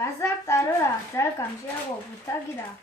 바싹 따르라. 잘 감시하고 부탁이다.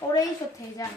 호레이쇼 대장.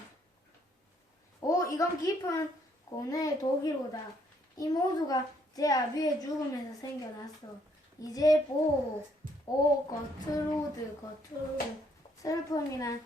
오, 이건 깊은 고뇌의 독이로다. 이 모두가 제 아비의 죽음에서 생겨났어. 이제 보호. 오, 거트루드, 거트루드. 슬픔이란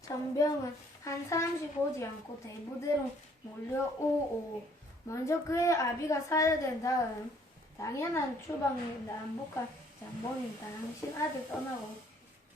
전병은 한 사람씩 오지 않고 대부대로 몰려오오. 먼저 그의 아비가 사여된 다음 당연한 추방이 남북한 장본인 당신 아들 떠나고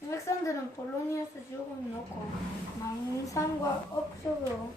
백성들은 폴로니우스 죽음 놓고 망상과 억측으로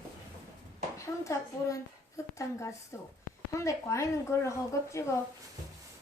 현탁 부른 흑탕 갔소. 근데 과인은 그를 허겁지겁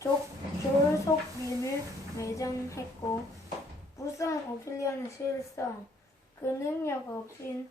족, 졸속 비밀 매장했고 불쌍한 오피리아는 실성 그 능력 없인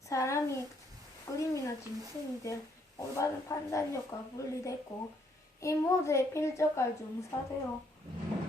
사람이 그림이나 짐승이 될 올바른 판단력과 분리됐고 이 모두의 필적할 중사되어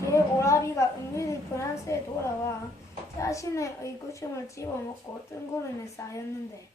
걔 오라비가 은밀히 프랑스에 돌아와 자신의 의구심을 집어먹고 뜬구름에 쌓였는데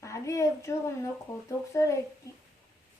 아비의 죽음 놓고 독설의 기-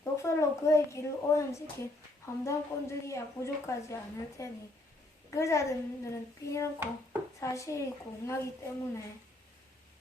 독설로 그의 길을 오염시킨 험담 꼰대기야 부족하지 않을 테니 그자들은 피해놓고 사실이 공하기 때문에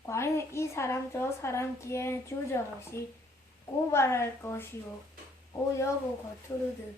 과연 이 사람 저 사람 기에 주저없이 고발할 것이오. 오 여보 거투르드.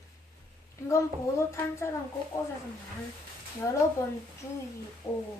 이건 보도탄처럼 곳곳에서 나는 여러 번 주의오.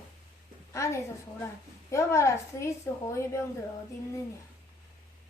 안에서 소란. 여봐라 스위스 호위병들 어디 있느냐.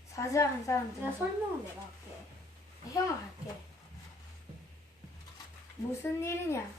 사자한 사람들. 내가 설명은 내가 할게. 형아 할게. 무슨 일이냐?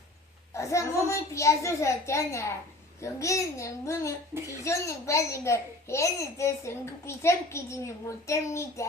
어서 몸을 비하소서잖아. 여기는 냉분이 기존의 바지가 얘네들 성급히 삼키지는 못합니다.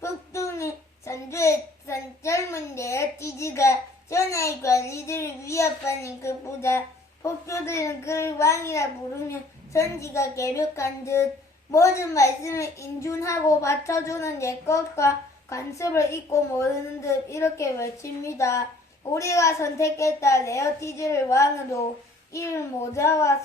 북동의 선조의 선 젊은 네어티즈가 전하의 관리들을 위협하는 것보다 폭도들은 그를 왕이라 부르면 선지가 개벽한 듯 모든 말씀을 인준하고 받쳐주는 내 것과 관습을 잊고 모르는 듯 이렇게 외칩니다. 우리가 선택했다 레어티즈를 왕으로 일 모자와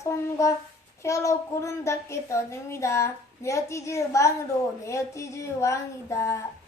손과 혀로 구름답게 떠듭니다. 레어티즈 왕으로 레어티즈 왕이다.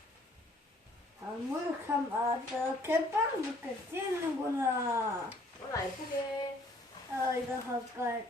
아무렇게 말하다 개빵부터 찌는구나. 오늘 예쁘게 아 이거 헛걸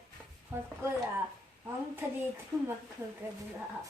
헛거야. 엉터리 그만큼까지나.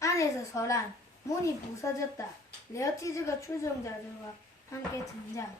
안에서 서란. 문이 부서졌다. 레어티즈가 추종자들과 함께 등장.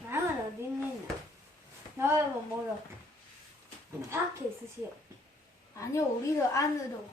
나는 어디 있느냐? 너희가 뭐로 밖에 있으시오. 아니요, 우리도 안으로.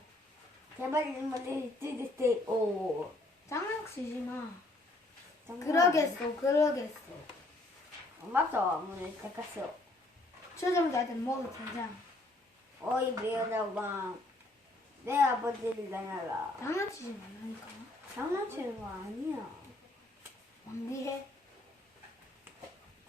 제발 이모들이 찌듯이 장난치지 마. 정말. 그러겠소, 그러겠소. 맞아 문을 닫았어. 추종자들 모두 등장. 어이 미안하고 내 아버지를 내놔라. 장난치지 말라니까. 장난치는 거 아니야. 왕비해.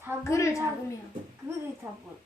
자본나- 그를 잡으면. 그를 잡은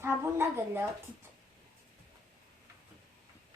자본하게 어티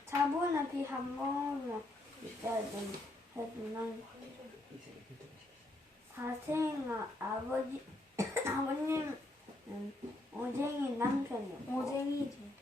자본하기 한 번은 있어야 되는 하지만 사생아 아버지 아버님 은 오쟁이 남편이었고 오쟁이지.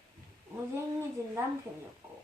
오쟁이진 남편이었고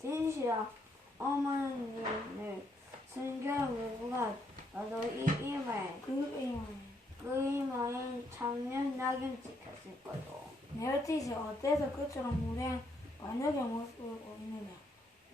진시야 어머니를 순결 누구가 나도 이 이마에 그. 그 이마에 작년 낙인 찍혔을 거요. 네어티즈 어때서 그처럼 무례한 관역의 모습을 보이느냐.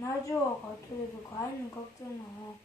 날 주어 거투리도 과인은 걱정하고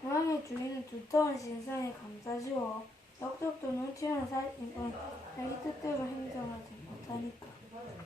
고양이 주인은 두터운 신상에 감싸지워 떡적도 눈치는 살인건 자기 뜻대로 행동하지 못하니까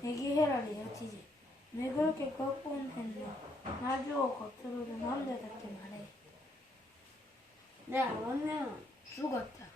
얘기해라 리어티즈 왜 그렇게 걱분했나 날 주어 거투리도 남자답게 말해. 내 아버님은 죽었다.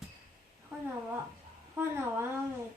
허나 와 허나 왕의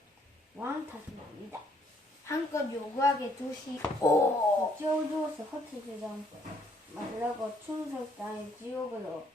왕 탓은 아니다. 한껏 요구하게 두시 지옥에서 허트지장 말라고 충석당의 지옥으로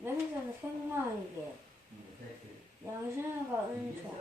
명선 생마에게 양심과 은총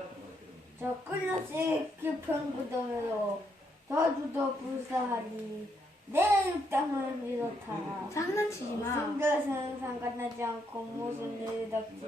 저 끌려지 깊은 구덩이로 더주도 불사하니 내 땅을 이렇다 장난치지 마. 무슨 것은 상관하지 않고 무슨 일이 닥치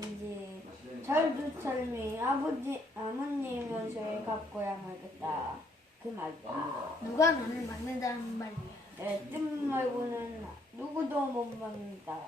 든지 절두철미 아버지 아버님 연세를 갖고 야 말겠다 그 말이야 누가 너를 막는다는 말이야 내 뜻 말고는 누구도 못 막는다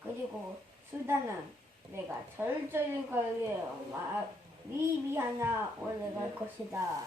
그리고 수단은 내가 철저히 관리해요. 말이 미하나 올라갈 것이다.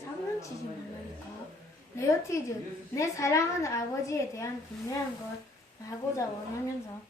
장난치지 말라니까. 레어티즈, 내 사랑하는 아버지에 대한 분명한 걸 알고자 원하면서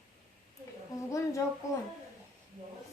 우군 적군,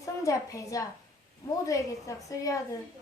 승자 패자 모두에게 싹쓸이하듯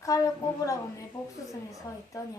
칼을 꼽으라고 내 복수성에 서 있더냐.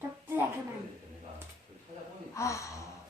적들아 그만. 아,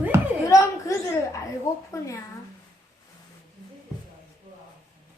왜? 그럼 그들을 알고프냐?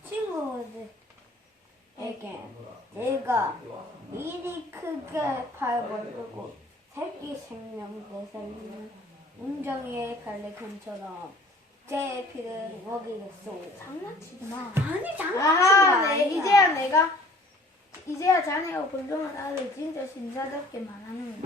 친구들에게 내가 이리 크게 팔벌리고 새끼 생명 되살리는 운정이의 갈래견처럼 제 피를 먹이겠소. 장난치지 마. 아니 아하, 네, 이제야 내가 이제야 자네가 훌륭한 아들 진짜 신사답게 말하는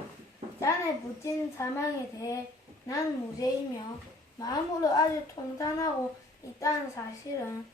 자네 부친 사망에 대해 난 무죄이며 마음으로 아주 통탄하고 있다는 사실은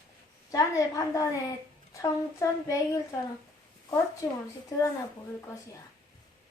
자네 판단에 청천백일처럼 거침없이 드러나 보일 것이야.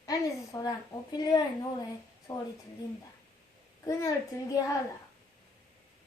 애니스 소란 오피리아의 노래 소리 들린다. 그녀를 들게 하라.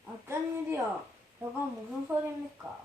어떤 일이요? 이건 무슨 소리입니까?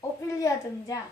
오피리아 등장.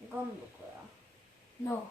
이건 누구야? 너.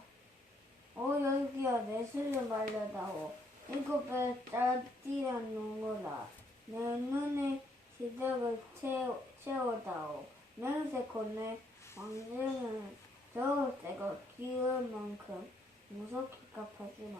어 여기야 내 술을 말려다오 이곳에 짜디란 눈거라 내 눈에 시작을 채워, 채워다오 맹세코 내 왕정은 더울 때가 기울 만큼 무섭게 갚아주마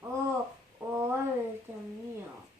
어 오월 정이여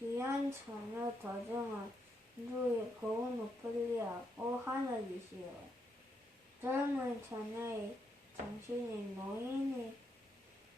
귀한 처녀 다정한 누의 고운 오플리아 오 하늘이시여 젊은 처녀의 당신이 노인의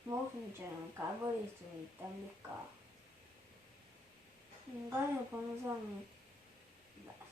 목숨처럼 가버릴 수 있답니까? 인간의 본성이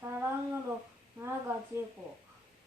사랑으로 나아가지고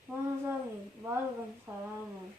본성이 맑은 사람은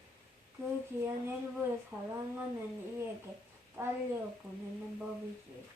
그 귀한 일부를 사랑하는 이에게 딸려 보내는 법이지.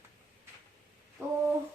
또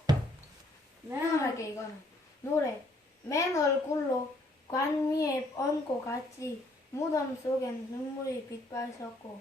명함할게 이거는 노래. 맨 얼굴로 관 위에 얹고 같이 무덤 속엔 눈물이 빗발쳤고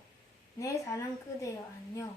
내 사랑 그대여 안녕.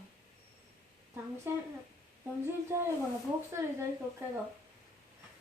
당신 정신 차리거나 목소리 들속해도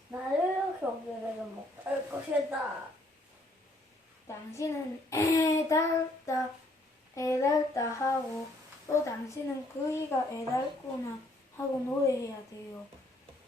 나를 이렇게 오기를 못할 것이다. 당신은 애달다 애달다 하고 또 당신은 그이가 애달구나 하고 노래해야 돼요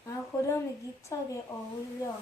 아 그러면 기차게 어울려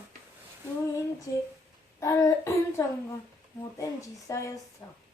누인지 딸을 건 못된 짓사였어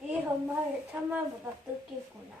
이 험말 참말보다 뜻깊구나.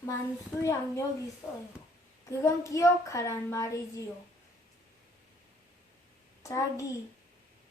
만수양력 있어요. 그건 기억하란 말이지요. 자기,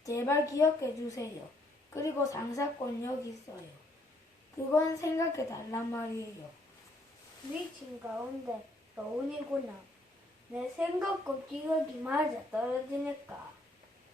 제발 기억해 주세요. 그리고 상사권 여기 있어요. 그건 생각해 달란 말이에요. 미친 가운데 여운이구나. 내 생각과 기억이 맞아 떨어지니까.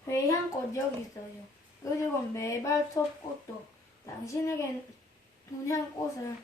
회향꽃 여기 있어요. 그리고 매발 톱 꽃도 당신에겐 문향 꽃을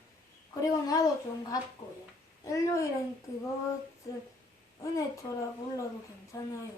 그리고 나도 좀 갖고요. 일요일은 그것을 은혜초라 불러도 괜찮아요.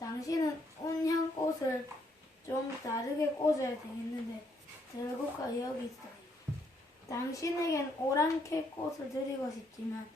당신은 운향 꽃을 좀 다르게 꽂아야 되겠는데 들고가 여기 있어요. 당신에겐 오랑캐 꽃을 드리고 싶지만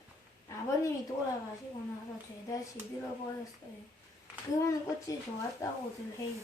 아버님이 돌아가시고 나서 죄다 시들어버렸어요. 그분 꽃이 좋았다고들 해요.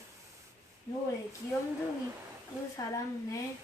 노래 귀염둥이 그 사람 내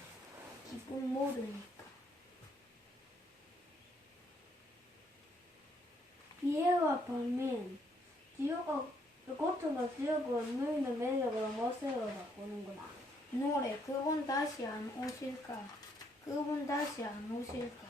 기쁨 모르니까. 비애와 범민, 지옥과 고통과 지옥과 누이는 매력으로 멋으로 바꾸는구나. 노래 그분 다시 안 오실까? 그분 다시 안 오실까?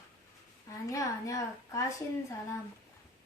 아니야 아니야 가신 사람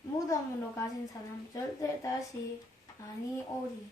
무덤으로 가신 사람 절대 다시 아니 오리.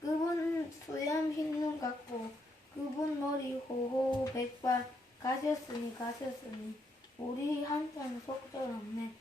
그분 수염 흰눈 같고 그분 머리 호호 백발 가셨으니 가셨으니 우리 한참 속절없네.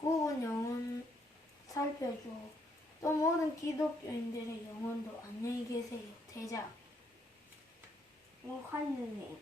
그분 영혼 살펴줘. 또 모든 기독교인들의 영혼도 안녕히 계세요. 대작. 어, 하느님,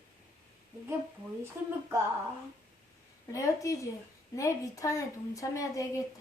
이게 보이십니까? 레어티즈, 내 비탄에 동참해야 되겠다.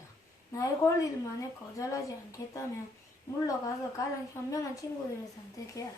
나의 권리를 만약 거절하지 않겠다면 물러가서 가장 현명한 친구들을 선택해라.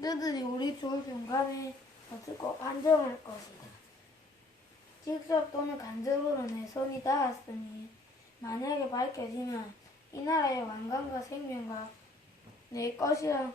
그들이 우리 둘 중간에 어떻고 안정할 것이다. 직접 또는 간접으로 내 손이 닿았으니 만약에 밝혀지면 이 나라의 왕관과 생명과 내 것이라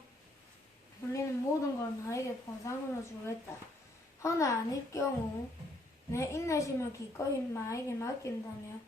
불리는 모든 걸 너에게 보상으로 주겠다. 허나 아닐 경우 내 인내심을 기꺼이 나에게 맡긴다면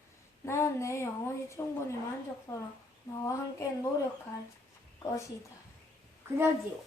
나는 내 영혼이 충분히 만족스러워 너와 함께 노력할 것이다. 그러지요.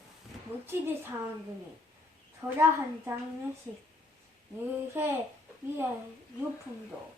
무치리 상황 중에 절야 한 장면씩 의회 위에 유품도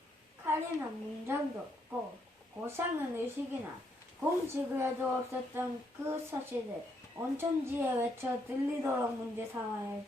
칼이나 문장도 없고 고상은 의식이나 공식이라도 없었던 그 사실을 온천지에 외쳐 들리도록 문제 삼아야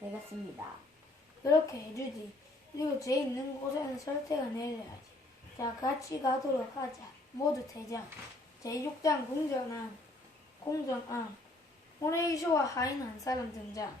되겠습니다. 그렇게 해주지. 그리고 죄 있는 곳에는 설태가 내려야지. 자, 같이 가도록 하자. 모두 대장. 제6장 공전함. 공전함. 호레이쇼와 하인 한 사람 등장.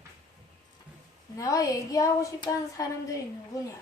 나와 얘기하고 싶다는 사람들이 누구냐?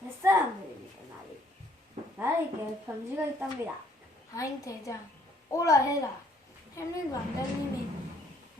몇 사람들입니다, 나리. 나에게 편지가 있답니다. 하인 대장. 오라 해라. 햄린 왕자님이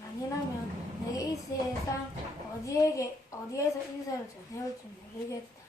아니라면 내게 이 세상 어디에게 어디에서 인사를 전해올지 모르겠다.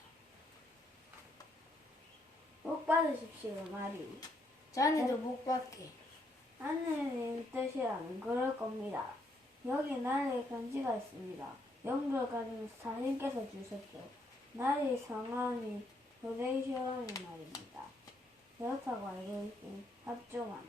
복 받으십시오, 나리. 자네도 못 받게. 하느님 뜻이라면 그럴 겁니다. 여기 나의 편지가 있습니다. 영도를 가진 사님께서 주셨죠. 나의 성함이 도데이쇼라는 말입니다. 그렇다고 알고 있긴 합조만은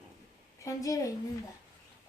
편지를 읽는다.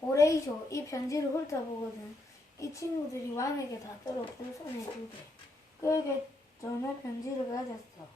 고레이쇼 이 편지를 훑어보거든. 이 친구들이 왕에게 닿도록 불손해주게. 그에게 전에 편지를 가졌어.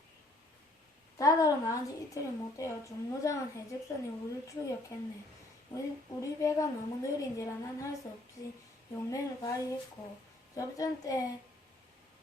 자다로 나온 지 이틀이 못 되어 중무장한 해적선이 우리를 추격했네. 우리, 우리 배가 너무 느린지라 난 할 수 없이 용맹을 발휘했고 접전 때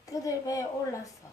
그들 배에 올랐어.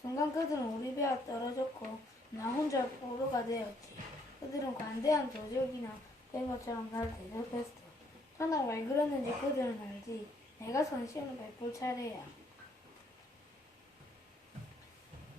순간 그들은 우리 배와 떨어졌고 나 혼자 포로가 되었지. 그들은 관대한 도적이나 된 것처럼 날 대접했어. 하나 왜 그랬는지 그들은 알지. 내가 선심을 베풀 차례야.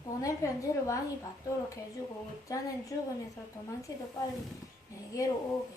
보낸 편지를 왕이 받도록 해주고 자넨 죽음에서 도망치도 빨리 내게로 오게.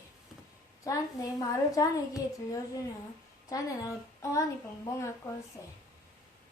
자, 내 말을 자네 귀에 들려주면 자네는 어안이 벙벙할 걸세.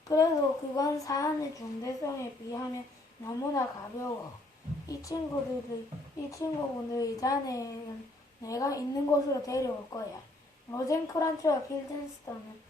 그래도 그건 사안의 중대성에 비하면 너무나 가벼워. 이 친구들이, 이 친구분들이 자네를 내가 있는 곳으로 데려올 거야. 로젠 크란츠와 길든스턴은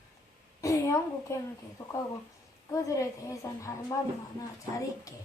영국행을 계속하고 그들에 대해서는 할 말이 많아. 잘 있게.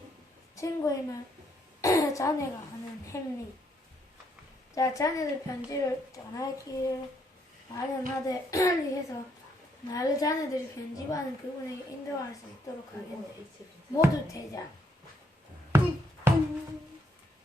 친구이면 자네가 하는 햄릿. 자, 자네들 편지를 전할 기회를 마련하되 해서 나를 자네들이 편집하는 그분에게 인도할 수 있도록 하겠네. 모두 대장.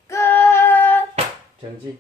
끝! 정지.